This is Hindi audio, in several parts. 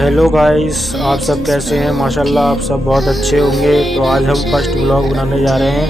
हेलो गाइस, आप सब कैसे हैं? माशाल्लाह, आप सब बहुत अच्छे होंगे। तो आज हम फ़र्स्ट ब्लॉग बनाने जा रहे हैं।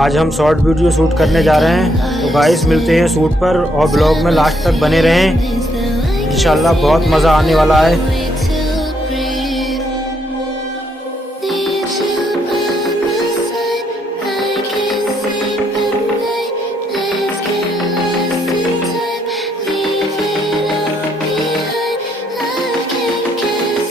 आज हम शॉर्ट वीडियो शूट करने जा रहे हैं। तो गाइस, मिलते हैं शूट पर और ब्लॉग में लास्ट तक बने रहें। इंशाल्लाह बहुत मज़ा आने वाला है।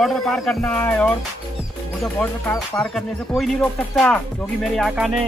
बॉर्डर पार करना है और मुझे बॉर्डर पार करने से कोई नहीं रोक सकता क्योंकि मेरे आका ने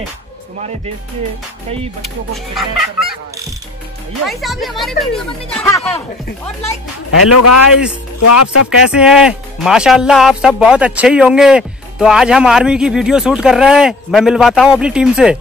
तुम्हारे देश के कई बच्चों को रखा है। भैया भाई साहब ये हमारी वीडियो बनने जा रही है। और लाइक हेलो गाइस तो आप सब कैसे हैं? माशाल्लाह आप सब बहुत अच्छे ही होंगे। तो आज हम आर्मी की वीडियो शूट कर रहे हैं। मैं मिलवाता हूँ अपनी टीम से।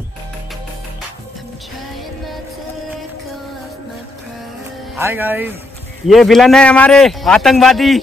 हाय गाइस ये विलन है हमारे आतंकवादी।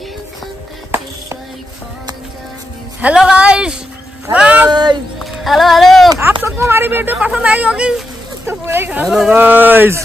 हेलो गाइस हेलो हेलो आप सबको हमारी वीडियो पसंद आई होगी। तो हेलो गाइस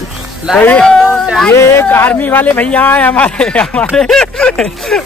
ये एक आर्मी वाले भैया हैं हमारे हमारे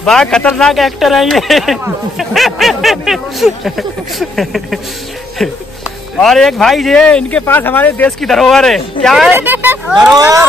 बहुत खतरनाक एक्टर हैं ये। और एक भाई जी है इनके पास हमारे देश की धरोहर है। क्या है? धरोहर।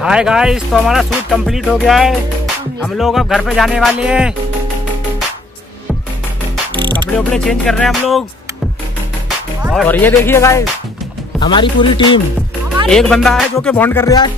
हाय गाइस तो हमारा शूट कंप्लीट हो गया है। हम लोग अब घर पे जाने वाले हैं। कपड़े उपड़े चेंज कर रहे हैं हम लोग। और ये देखिए गाइस हमारी पूरी टीम एक बंदा है जो कि बॉन्ड कर रहा है।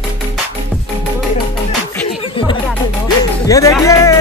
ये देखिए।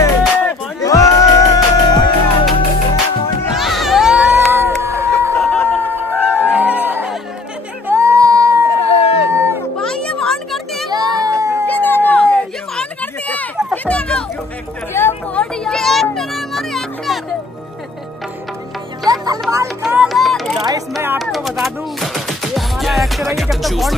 है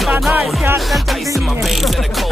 कर दिया ये देखो।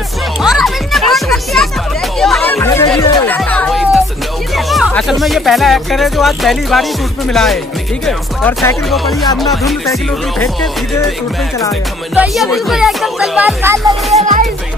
असल में ये पहला एक्टर है जो आज पहली बार ही शूट पे मिला है ठीक है? और साइकिल को कभी अपना धुन साइकिल को फेंक के सीधे शूट पे चला गया तो ये बिल्कुल एकदम सलमान खान लग रही है गाइस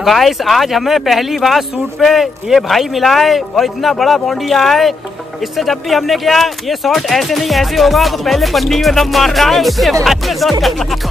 तो गाइस आज हमें पहली बार शूट पे ये भाई मिला है और इतना बड़ा बॉन्डी आया है। इससे जब भी हमने किया ये शॉट ऐसे नहीं ऐसे होगा तो पहले पन्नी में दम मार रहा है उसके बाद में शॉट करना। करके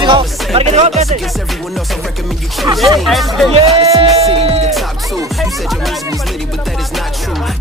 दिखाओ करके दिखाओ कैसे?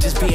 तो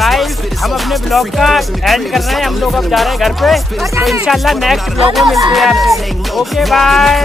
गाइस हम अपने ब्लॉग का एंड कर रहे हैं हम लोग अब जा रहे हैं घर पे तो इंशाल्लाह नेक्स्ट ब्लॉग में मिलते हैं आपसे ओके बाय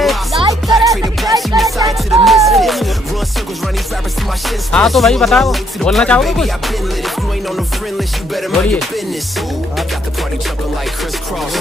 हाँ तो भाई बताओ बोलना चाहोगे कुछ बोलिए Got the party jumping like crisscross.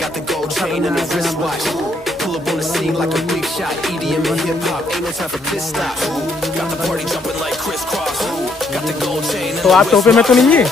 Got the gold chain and the wristwatch. Pull up on the scene like a big shot. EDM and hip hop. Ain't no time for pit stops. Got the party jumping like crisscross. Got the gold chain तो आप टोपे में तो नहीं है?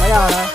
मज़ा आ रहा है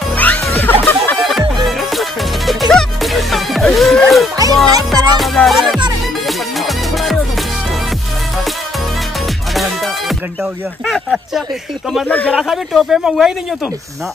घंटा एक घंटा हो। गया अच्छा तो मतलब जरा सा भी टोपे में हुआ ही नहीं हो तुम? ना।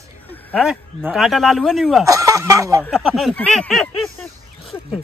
है? ना। कांटा लाल हुआ नहीं हुआ? नहीं हुआ।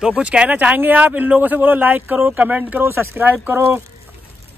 तो कुछ कहना चाहेंगे आप? इन लोगों से बोलो लाइक करो कमेंट करो सब्सक्राइब करो।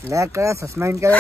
लाइक करें सस्पेंड करें।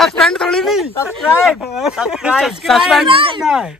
सस्पेंड थोड़ी नहीं सब्सक्राइब सब्सक्राइब। सस्पेंड। करना है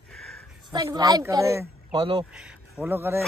सब्सक्राइब करें। फॉलो फॉलो करें।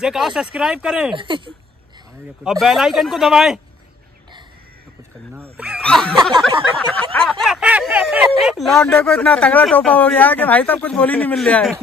जे कहो सब्सक्राइब करें। और बेल आइकन को दबाएँ। कुछ करना लौंडे को इतना तगड़ा टोपा हो गया है कि भाई तब कुछ बोली नहीं मिल रहा है।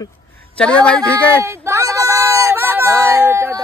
चलिए भाई ठीक है। बाय बाय बाय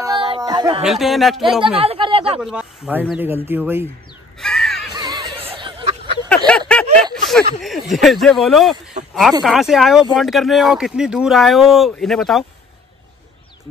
बाय मिलते हैं नेक्स्ट ब्लॉग में। भाई मेरी गलती हो गई। जे, जे बोलो आप कहाँ से आए हो बॉन्ड करने और कितनी दूर आए हो इन्हें बताओ।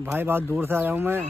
भाई बहुत दूर से आया हूँ मैं।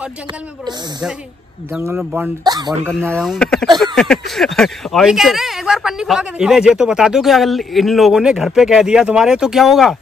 और जंगल में पड़ो ज- जंगल में बॉन्ड बॉन्ड करने आया हूँ। और इनसे एक बार पन्नी खुला के इन्हें ये तो बता दो कि अगर इन लोगों ने घर पे कह दिया तुम्हारे तो क्या होगा?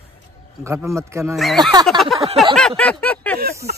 घर पे मत कहना यार।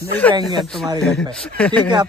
नहीं जाएँगे हम तुम्हारे घर पे। ठीक है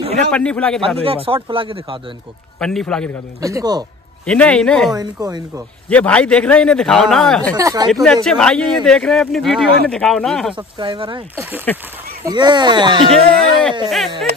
इन्हें, पन्नी फुला के दिखा दो एक शॉट शॉर्ट फुला के दिखा दो इनको। पन्नी फुला के दिखा दो इनको। इन्हें इन्हें। इनको इनको ये भाई देख रहे हैं इन्हें दिखाओ हाँ, ना तो इतने अच्छे भाई है। ये देख रहे हैं अपनी वीडियो हाँ, इन्हें दिखाओ ना। तो सब्सक्राइबर हैं। ये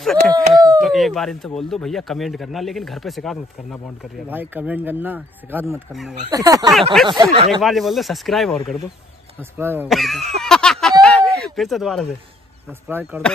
तो एक बार इनसे बोल दो भैया कमेंट करना लेकिन घर पे शिकायत मत करना बॉन्ड कर दिया भाई कमेंट करना शिकायत मत करना एक बार ये बोल दो सब्सक्राइब और कर दो। सब्सक्राइब और कर दो। फिर से दोबारा से। सब्सक्राइब कर दो।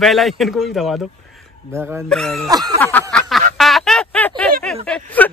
बेल आइकन को भी दबा दो। बैकग्राउंड दबा दो।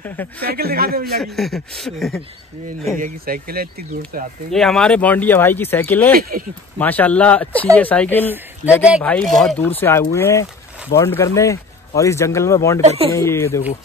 साइकिल दिखा दो भैया की ये भैया की साइकिल है इतनी दूर से आते ये हमारे बॉन्डिया भाई की साइकिल है। माशाल्लाह अच्छी है साइकिल। लेकिन भाई बहुत दूर से आए हुए हैं बॉन्ड करने और इस जंगल में बॉन्ड करते हैं ये देखो।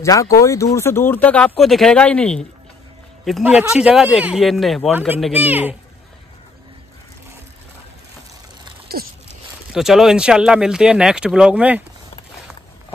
जहाँ कोई दूर से दूर तक आपको दिखेगा ही नहीं। इतनी अच्छी जगह देख ली है? इनने बॉन्ड करने के लिए। तो चलो इंशाल्लाह मिलते हैं नेक्स्ट ब्लॉग में।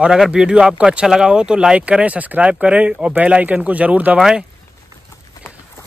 और अगर वीडियो आपको अच्छा लगा हो तो लाइक करें, सब्सक्राइब करें और बेल आइकन को ज़रूर दबाएँ।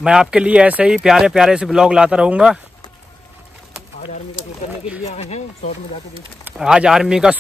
मैं आपके लिए ऐसे ही प्यारे प्यारे से ब्लॉग लाता रहूँगा। आज आर्मी का करने के लिए आए हैं में जाके आज आर्मी का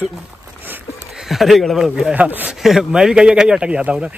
अरे गड़बड़ हो गया यार। मैं भी कहीं कहीं अटक जाता हूँ ना।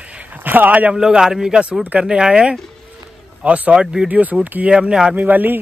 आज हम लोग आर्मी का शूट करने आए हैं और शॉर्ट वीडियो शूट की है हमने आर्मी वाली।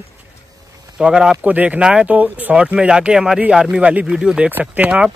तो अगर आपको देखना है तो शॉर्ट में जाके हमारी आर्मी वाली वीडियो देख सकते हैं आप।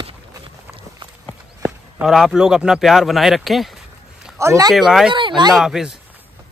और आप लोग अपना प्यार बनाए रखें। ओके बाय अल्लाह हाफिज।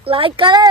लाइक करें।